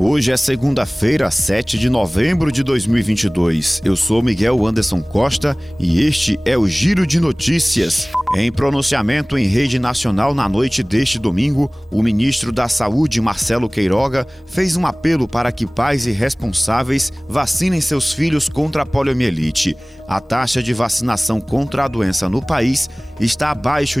Hoje é segunda-feira, 7 de novembro de 2022. Eu sou Miguel Anderson Costa e este é o Giro de Notícias. Em pronunciamento em rede nacional na noite deste domingo, o ministro da Saúde, Marcelo Queiroga, fez um apelo para que pais e responsáveis vacinem seus filhos contra a poliomielite. A taxa de vacinação contra a doença no país está abaixo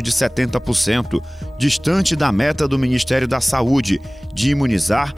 de 70%, distante da meta do Ministério da Saúde de imunizar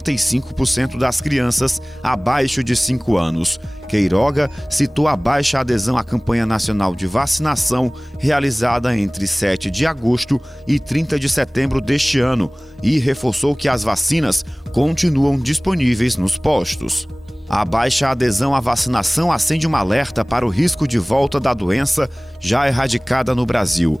95% das crianças abaixo de 5 anos. Queiroga citou a baixa adesão à campanha nacional de vacinação realizada entre 7 de agosto e 30 de setembro deste ano e reforçou que as vacinas continuam disponíveis nos postos. A baixa adesão à vacinação acende um alerta para o risco de volta da doença já erradicada no Brasil.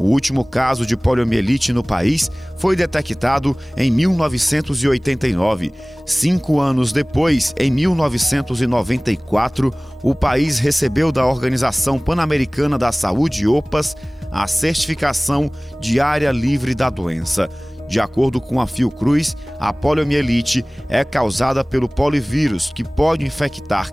O último caso de poliomielite no país foi detectado em 1989. Cinco anos depois, em 1994, o país recebeu da Organização Pan-Americana da Saúde, OPAS, a certificação de área livre da doença. De acordo com a Fiocruz, a poliomielite é causada pelo polivírus, que pode infectar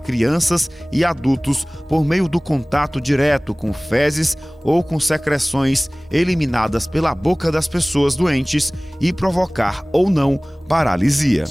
crianças e adultos por meio do contato direto com fezes ou com secreções eliminadas pela boca das pessoas doentes e provocar ou não paralisia.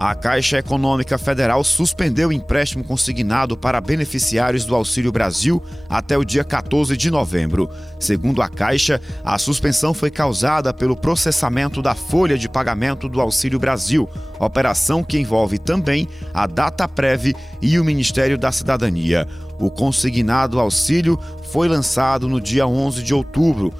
A Caixa Econômica Federal suspendeu o empréstimo consignado para beneficiários do Auxílio Brasil até o dia 14 de novembro. Segundo a Caixa, a suspensão foi causada pelo processamento da folha de pagamento do Auxílio Brasil, operação que envolve também a Data Prev e o Ministério da Cidadania. O consignado auxílio foi lançado no dia 11 de outubro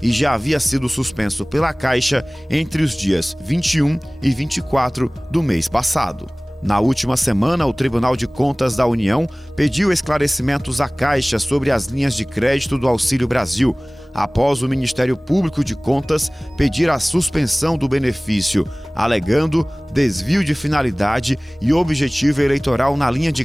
e já havia sido suspenso pela Caixa entre os dias 21 e 24 do mês passado. Na última semana, o Tribunal de Contas da União pediu esclarecimentos à Caixa sobre as linhas de crédito do Auxílio Brasil, após o Ministério Público de Contas pedir a suspensão do benefício, alegando desvio de finalidade e objetivo eleitoral na linha de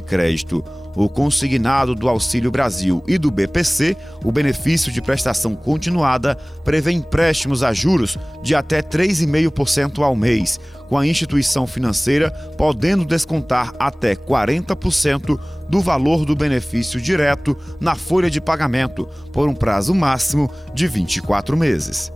crédito. O consignado do Auxílio Brasil e do BPC, o benefício de prestação continuada, prevê empréstimos a juros de até 3,5% ao mês, com a instituição financeira podendo descontar até 40% do valor do benefício direto na folha de pagamento, por um prazo máximo de 24 meses.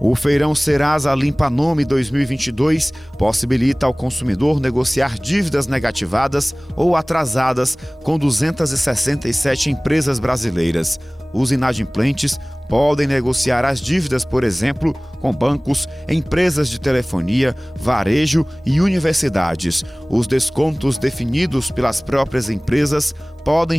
O Feirão Serasa Limpa Nome 2022 possibilita ao consumidor negociar dívidas negativadas ou atrasadas com 267 empresas brasileiras. Os inadimplentes podem negociar as dívidas, por exemplo, com bancos, empresas de telefonia, varejo e universidades. Os descontos definidos pelas próprias empresas podem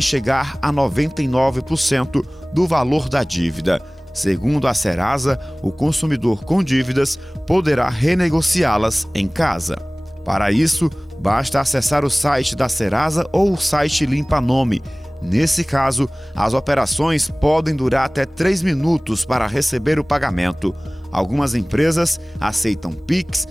chegar a 99% do valor da dívida. Segundo a Serasa, o consumidor com dívidas poderá renegociá-las em casa. Para isso, basta acessar o site da Serasa ou o site Limpa Nome. Nesse caso, as operações podem durar até 3 minutos para receber o pagamento. Algumas empresas aceitam PIX,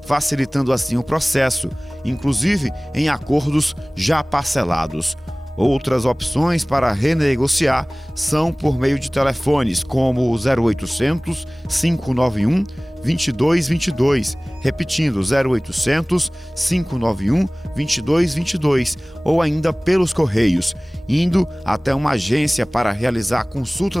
facilitando assim o processo, inclusive em acordos já parcelados. Outras opções para renegociar são por meio de telefones como o 0800 591 2222, repetindo 0800 591 2222 ou ainda pelos correios, indo até uma agência para realizar a consulta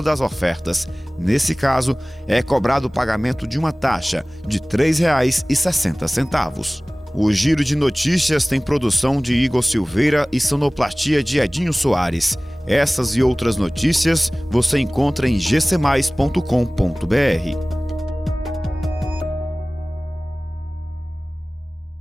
das ofertas. Nesse caso, é cobrado o pagamento de uma taxa de R$ 3,60. O Giro de Notícias tem produção de Igor Silveira e sonoplastia de Edinho Soares. Essas e outras notícias você encontra em gcmais.com.br.